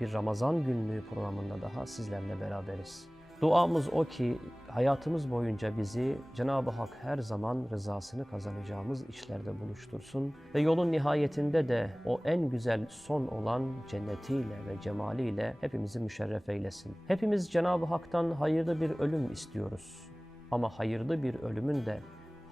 bir Ramazan günlüğü programında daha sizlerle beraberiz. Duamız o ki hayatımız boyunca bizi Cenab-ı Hak her zaman rızasını kazanacağımız işlerde buluştursun ve yolun nihayetinde de o en güzel son olan cennetiyle ve cemaliyle hepimizi müşerref eylesin. Hepimiz Cenab-ı Hak'tan hayırlı bir ölüm istiyoruz. Ama hayırlı bir ölümün de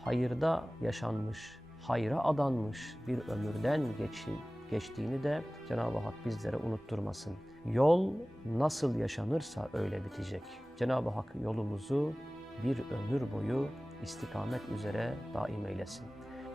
hayırda yaşanmış, hayra adanmış bir ömürden geçti, geçtiğini de Cenab-ı Hak bizlere unutturmasın. Yol nasıl yaşanırsa öyle bitecek. Cenab-ı Hak yolumuzu bir ömür boyu istikamet üzere daim eylesin.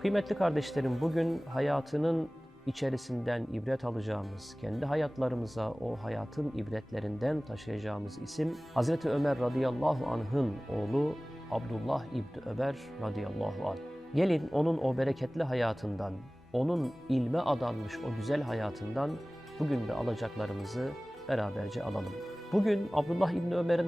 Kıymetli kardeşlerim bugün hayatının içerisinden ibret alacağımız, kendi hayatlarımıza o hayatın ibretlerinden taşıyacağımız isim Hazreti Ömer radıyallahu anh'ın oğlu Abdullah İbni Ömer radıyallahu anh. Gelin onun o bereketli hayatından, onun ilme adanmış o güzel hayatından bugün de alacaklarımızı beraberce alalım. Bugün Abdullah İbni Ömer'in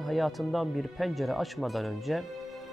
hayatından bir pencere açmadan önce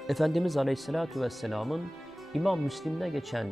Efendimiz Aleyhisselatü Vesselam'ın İmam Müslim'de geçen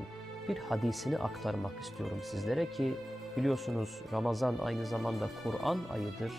bir hadisini aktarmak istiyorum sizlere ki biliyorsunuz Ramazan aynı zamanda Kur'an ayıdır.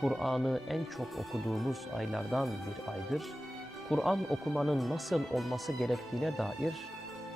Kur'an'ı en çok okuduğumuz aylardan bir aydır. Kur'an okumanın nasıl olması gerektiğine dair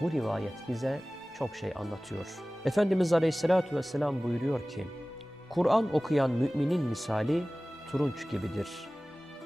bu rivayet bize çok şey anlatıyor. Efendimiz Aleyhisselatü Vesselam buyuruyor ki, Kur'an okuyan müminin misali turunç gibidir,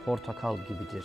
portakal gibidir.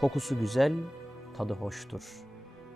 Kokusu güzel, tadı hoştur.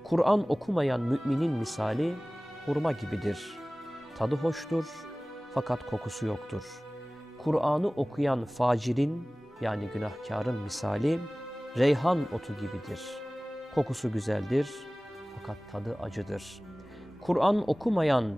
Kur'an okumayan müminin misali hurma gibidir. Tadı hoştur fakat kokusu yoktur. Kur'an'ı okuyan facirin yani günahkarın misali reyhan otu gibidir. Kokusu güzeldir fakat tadı acıdır. Kur'an okumayan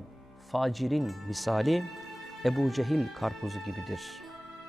facirin misali Ebu Cehil karpuzu gibidir.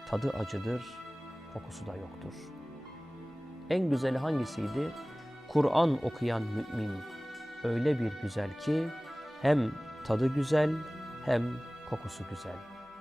Tadı acıdır, kokusu da yoktur. En güzeli hangisiydi? Kur'an okuyan mümin öyle bir güzel ki hem tadı güzel hem kokusu güzel.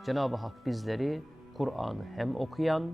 Cenab-ı Hak bizleri Kur'an'ı hem okuyan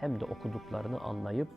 hem de okuduklarını anlayıp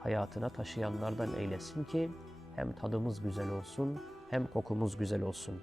hayatına taşıyanlardan eylesin ki hem tadımız güzel olsun hem kokumuz güzel olsun.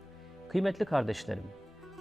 Kıymetli kardeşlerim,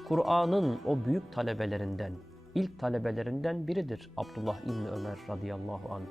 Kur'an'ın o büyük talebelerinden, ilk talebelerinden biridir Abdullah İbni Ömer radıyallahu anh.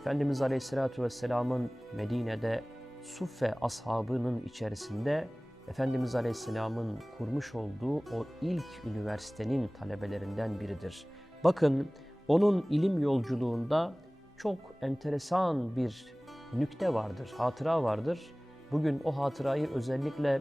Efendimiz Aleyhisselatü Vesselam'ın Medine'de Suffe ashabının içerisinde Efendimiz Aleyhisselam'ın kurmuş olduğu o ilk üniversitenin talebelerinden biridir. Bakın onun ilim yolculuğunda çok enteresan bir nükte vardır, hatıra vardır. Bugün o hatırayı özellikle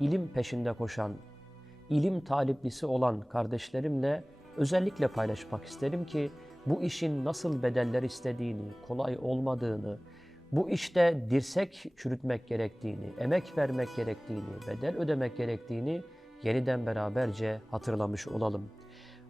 ilim peşinde koşan, ilim taliplisi olan kardeşlerimle özellikle paylaşmak isterim ki bu işin nasıl bedeller istediğini, kolay olmadığını, bu işte dirsek çürütmek gerektiğini, emek vermek gerektiğini, bedel ödemek gerektiğini yeniden beraberce hatırlamış olalım.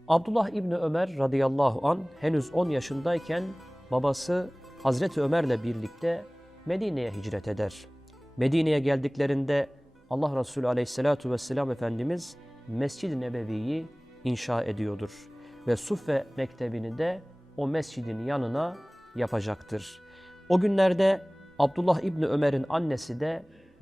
Abdullah İbni Ömer radıyallahu an henüz 10 yaşındayken babası Hazreti Ömer'le birlikte Medine'ye hicret eder. Medine'ye geldiklerinde Allah Resulü aleyhissalatu vesselam Efendimiz Mescid-i Nebevi'yi inşa ediyordur. Ve Suffe Mektebi'ni de o mescidin yanına yapacaktır. O günlerde Abdullah İbni Ömer'in annesi de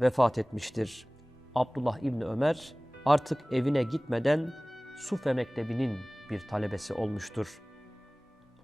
vefat etmiştir. Abdullah İbni Ömer artık evine gitmeden Suffe Mektebi'nin bir talebesi olmuştur.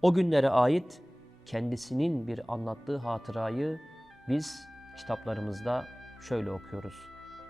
O günlere ait kendisinin bir anlattığı hatırayı biz kitaplarımızda şöyle okuyoruz.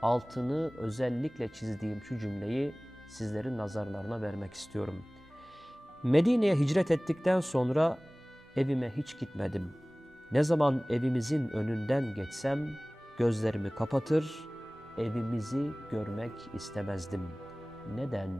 Altını özellikle çizdiğim şu cümleyi sizlerin nazarlarına vermek istiyorum. Medine'ye hicret ettikten sonra evime hiç gitmedim. Ne zaman evimizin önünden geçsem gözlerimi kapatır, evimizi görmek istemezdim. Neden?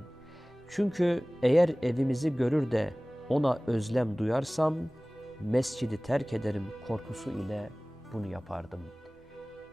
Çünkü eğer evimizi görür de ona özlem duyarsam mescidi terk ederim korkusu ile bunu yapardım.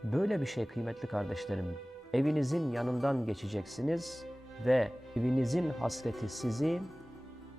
Böyle bir şey kıymetli kardeşlerim. Evinizin yanından geçeceksiniz ve evinizin hasreti sizi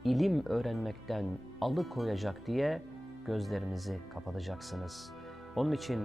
ilim öğrenmekten alıkoyacak diye gözlerinizi kapatacaksınız. Onun için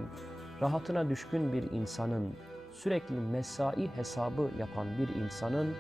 rahatına düşkün bir insanın, sürekli mesai hesabı yapan bir insanın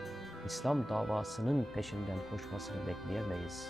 İslam davasının peşinden koşmasını bekleyemeyiz.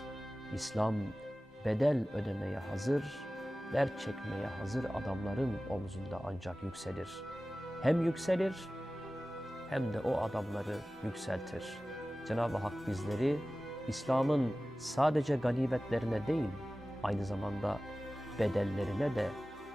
İslam bedel ödemeye hazır dert çekmeye hazır adamların omzunda ancak yükselir. Hem yükselir hem de o adamları yükseltir. Cenab-ı Hak bizleri İslam'ın sadece ganimetlerine değil, aynı zamanda bedellerine de,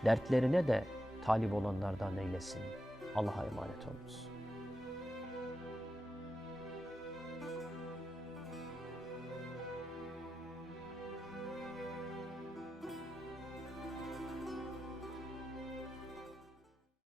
dertlerine de talip olanlardan eylesin. Allah'a emanet olunuz.